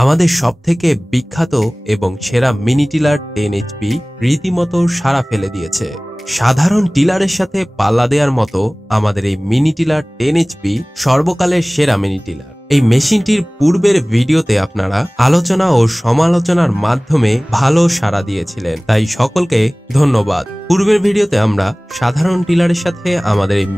আমাদের সবথেকে বিখ্যাত এবং সেরা মিনি টিলার টেন এইচপি রীতিমতো সারা ফেলে দিয়েছে। সাধারণ টিলারের সাথে পাল্লা দেওয়ার মতো আমাদের এই মিনি টিলার টেন এইচপি সর্বকালের সেরা মিনি টিলার। এই মেশিনটির পূর্বের ভিডিওতে আপনারা আলোচনা ও সমালোচনার মাধ্যমে ভালো সাড়া দিয়েছিলেন। তাই সকলকে ধন্যবাদ। পূর্বের ভিডিওতে আমরা সাধারণ টিলারের সাথে আমাদের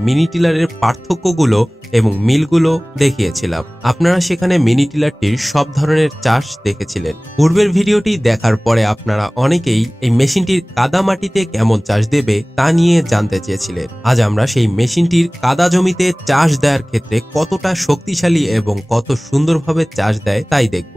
মিনি টিলারের পার্থক্যগুলো এবং মিলগুলো দেখিয়েছিলাম। আপনারা সেখানে মিনি টিলারটির সব ধরনের চাষ দেখেছিলেন। পূর্বের ভিডিওটি দেখার পরে আপনারা অনেকেই এই মেশিনটির কাদা মাটিতে কেমন চাষ দেবে তা নিয়ে জানতে চেয়েছিলেন। আজ আমরা সেই মেশিনটির কাদা জমিতে চাষ দেওয়ার ক্ষেত্রে কতটা শক্তিশালী এবং কত সুন্দরভাবে চাষ দেয় তাই দেখব।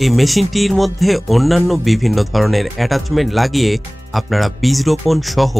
এই মেশিনটির মধ্যে অন্যান্য বিভিন্ন ধরনের অ্যাটাচমেন্ট লাগিয়ে আপনারা বীজ রোপণ সহ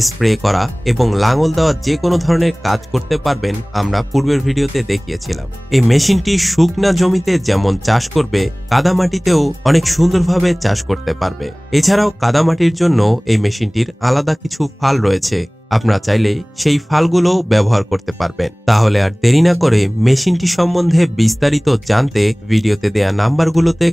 স্প্রে করা এবং লাঙল দেওয়া যে কোনো ধরনের কাজ করতে পারবেন আমরা পূর্বের ভিডিওতে দেখিয়েছিলাম। এই মেশিনটি শুকনা জমিতে যেমন চাষ করবে কাদামাটিতেও অনেক সুন্দরভাবে চাষ করতে পারবে। এছাড়াও কাদামাটির জন্য এই মেশিনটির আলাদা কিছু ফাল রয়েছে। আপনারা চাইলে সেই ফালগুলো ব্যবহার করতে পারবেন। তাহলে আর দেরি না করে মেশিনটি সম্বন্ধে বিস্তারিত জানতে ভিডিওতে দেয়া নাম্বারগুলোতে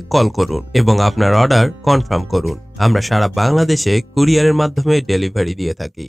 কল করুন এবং আপনার অর্ডার কনফার্ম করুন। আমরা সারা বাংলাদেশে কুরিয়ারের মাধ্যমে ডেলিভারি দিয়ে থাকি।